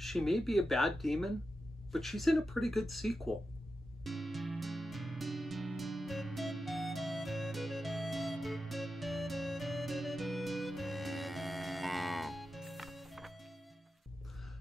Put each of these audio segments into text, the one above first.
she may be a bad demon, but she's in a pretty good sequel.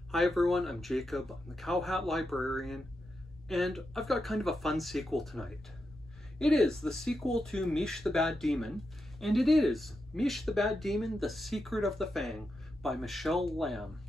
Hi everyone, I'm Jacob, I'm the Cowhat Librarian, and I've got kind of a fun sequel tonight. It is the sequel to Meesh the Bad Demon, and it is Meesh the Bad Demon, The Secret of the Fang by Michelle Lam.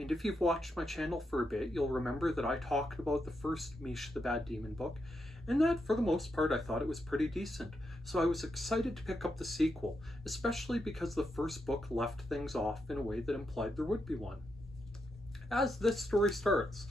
And if you've watched my channel for a bit, you'll remember that I talked about the first Meesh the Bad Demon book, and that for the most part I thought it was pretty decent. So I was excited to pick up the sequel, especially because the first book left things off in a way that implied there would be one. As this story starts,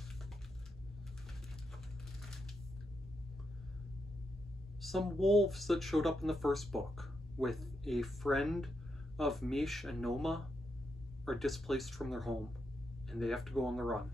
some wolves that showed up in the first book with a friend of Meesh and Noma are displaced from their home and they have to go on the run.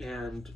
And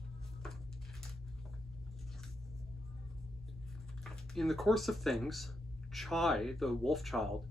in the course of things, Chai, the wolf child,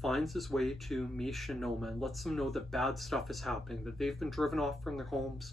finds his way to Meesh and Noma and lets them know that bad stuff is happening, that they've been driven off from their homes.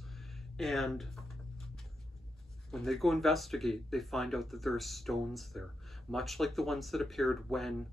And when they go investigate, they find out that there are stones there, much like the ones that appeared when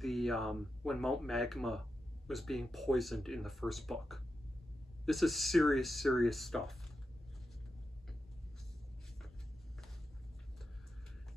the um, when Mount Magma was being poisoned in the first book. This is serious, serious stuff.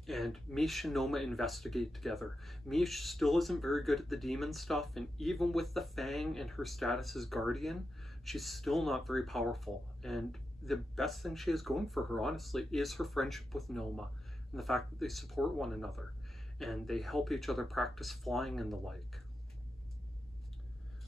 And Meesh and Noma investigate together. Meesh still isn't very good at the demon stuff, and even with the Fang and her status as guardian, she's still not very powerful. And the best thing she has going for her, honestly, is her friendship with Noma and the fact that they support one another and they help each other practice flying and the like.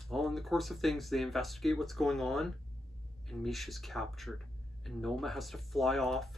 Well, in the course of things, they investigate what's going on, and Meesh is captured. And Noma has to fly off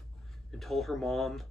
and tell her mom,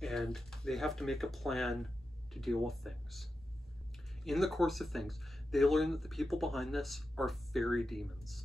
and they have to make a plan to deal with things. In the course of things, they learn that the people behind this are fairy demons,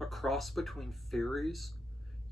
a cross between fairies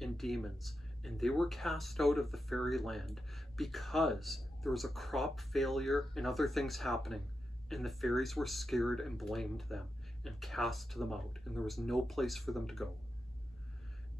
and demons, and they were cast out of the fairy land because there was a crop failure and other things happening and the fairies were scared and blamed them and cast them out, and there was no place for them to go.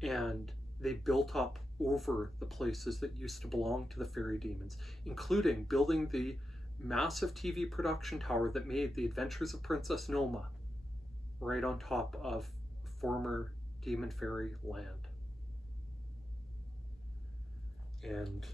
And they built up over the places that used to belong to the fairy demons, including building the massive TV production tower that made The Adventures of Princess Noma right on top of former Demon Fairy land. And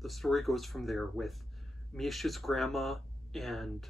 the story goes from there with Meesh's grandma and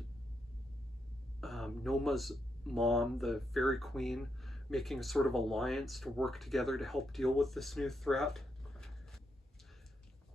um, Noma's mom, the fairy queen, making a sort of alliance to work together to help deal with this new threat.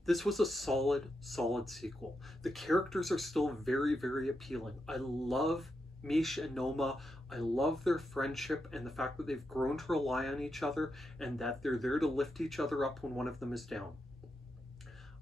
This was a solid, solid sequel. The characters are still very, very appealing. I love Meesh and Noma. I love their friendship and the fact that they've grown to rely on each other and that they're there to lift each other up when one of them is down.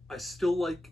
I still like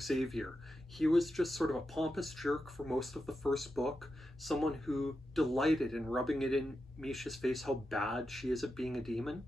Xavier. He was just sort of a pompous jerk for most of the first book, someone who delighted in rubbing it in Meesh's face how bad she is at being a demon.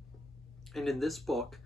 And in this book,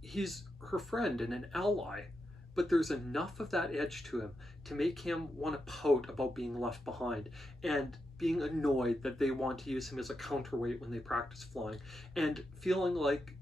he's her friend and an ally, but there's enough of that edge to him to make him want to pout about being left behind and being annoyed that they want to use him as a counterweight when they practice flying and feeling like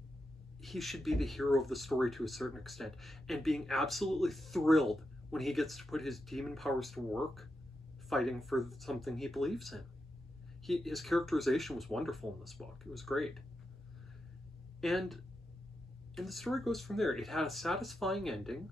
he should be the hero of the story to a certain extent and being absolutely thrilled when he gets to put his demon powers to work fighting for something he believes in. He, his characterization was wonderful in this book. It was great. And and the story goes from there. It had a satisfying ending.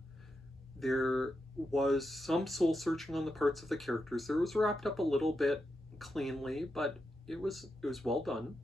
There was some soul searching on the parts of the characters. There was wrapped up a little bit cleanly, but it was it was well done.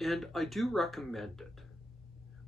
And I do recommend it.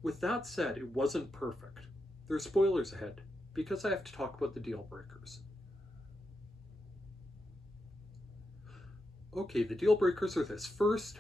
With that said, it wasn't perfect. There are spoilers ahead, because I have to talk about the deal breakers. Okay, the deal breakers are this. First,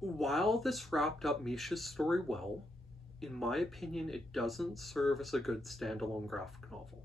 while this wrapped up Meesh's story well, in my opinion, it doesn't serve as a good standalone graphic novel.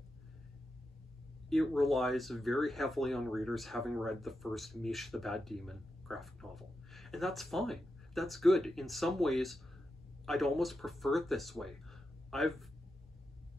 It relies very heavily on readers having read the first Misha the Bad Demon graphic novel. And that's fine that's good. In some ways, I'd almost prefer it this way. I've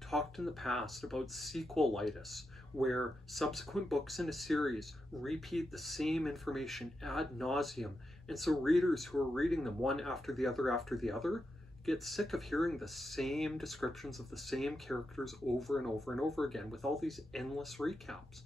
talked in the past about sequelitis, where subsequent books in a series repeat the same information ad nauseum, and so readers who are reading them one after the other after the other get sick of hearing the same descriptions of the same characters over and over and over again with all these endless recaps.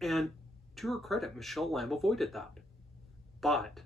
And to her credit, Michelle Lam avoided that. But,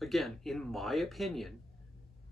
again, in my opinion,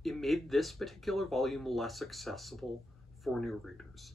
it made this particular volume less accessible for new readers.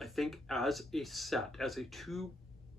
I think as a set, as a two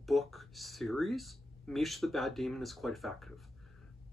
book series, Meesh the Bad Demon is quite effective.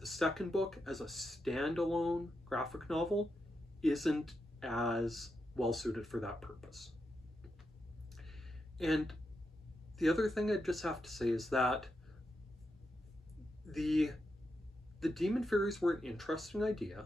The second book, as a standalone graphic novel, isn't as well suited for that purpose. And the other thing I just have to say is that the the demon fairies were an interesting idea,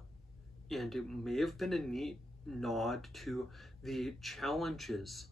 and it may have been a neat nod to the challenges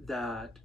that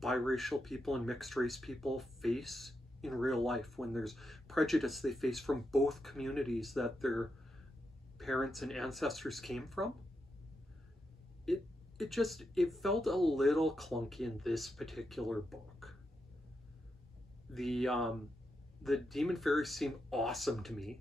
biracial people and mixed race people face in real life when there's prejudice they face from both communities that their parents and ancestors came from. It it just it felt a little clunky in this particular book. The um the demon fairies seem awesome to me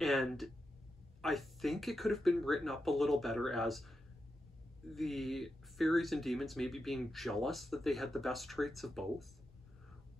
and i think it could have been written up a little better as the fairies and demons maybe being jealous that they had the best traits of both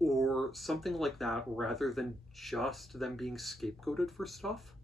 or something like that rather than just them being scapegoated for stuff.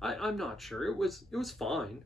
I, I'm not sure. It was it was fine.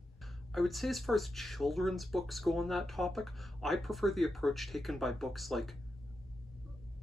I would say as far as children's books go on that topic, I prefer the approach taken by books like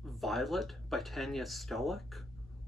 Violet by Tanya Stelic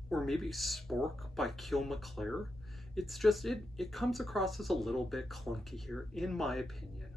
or maybe Spork by Kyo Maclear. It's just it it comes across as a little bit clunky here, in my opinion.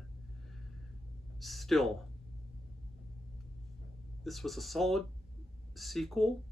Still, this was a solid sequel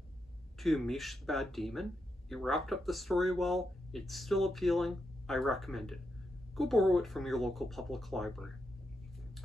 to Meesh the Bad Demon. It wrapped up the story well. It's still appealing. I recommend it. Go borrow it from your local public library.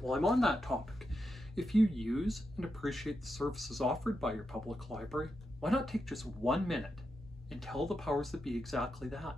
While I'm on that topic, if you use and appreciate the services offered by your public library, why not take just one minute and tell the powers that be exactly that?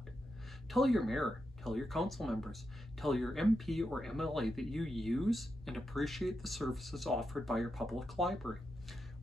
Tell your mayor, tell your council members, tell your MP or MLA that you use and appreciate the services offered by your public library.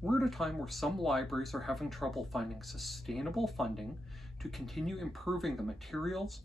We're at a time where some libraries are having trouble finding sustainable funding to continue improving the materials,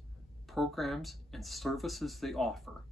programs, and services they offer.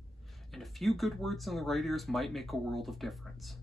And a few good words in the right ears might make a world of difference.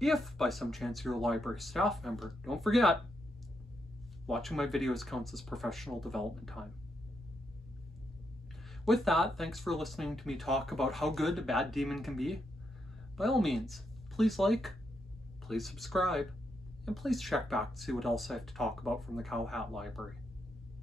If by some chance you're a library staff member, don't forget, watching my videos counts as professional development time. With that, thanks for listening to me talk about how good a bad demon can be. By all means, please like, please subscribe, and please check back to see what else I have to talk about from the Cowhat Library.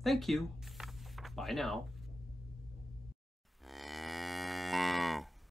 Thank you. Bye now.